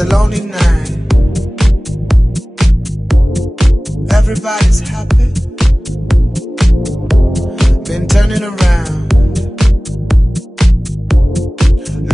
A lonely night. Everybody's happy. Been turning around.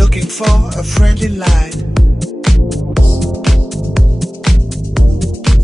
Looking for a friendly light.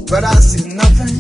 But I see nothing.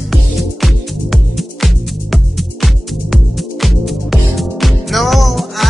No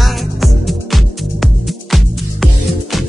eyes.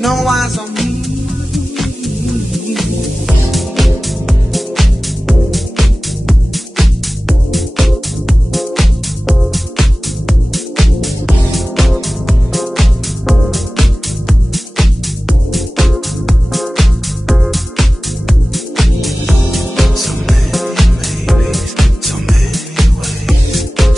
No eyes on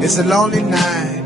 It's a lonely night.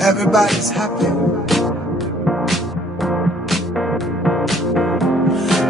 Everybody's happy.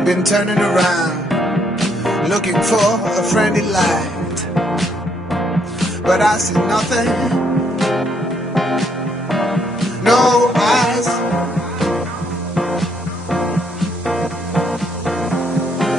Been turning around, looking for a friendly light. But I see nothing. No eyes.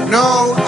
No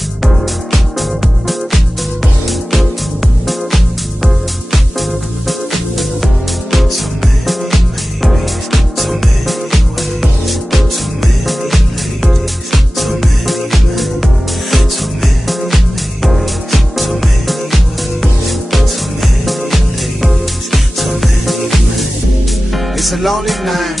A lonely night.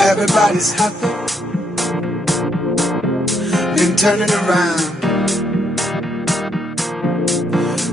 Everybody's happy. Been turning around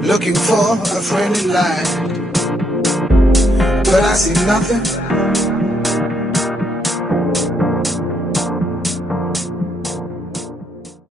looking for a friendly light. But I see nothing.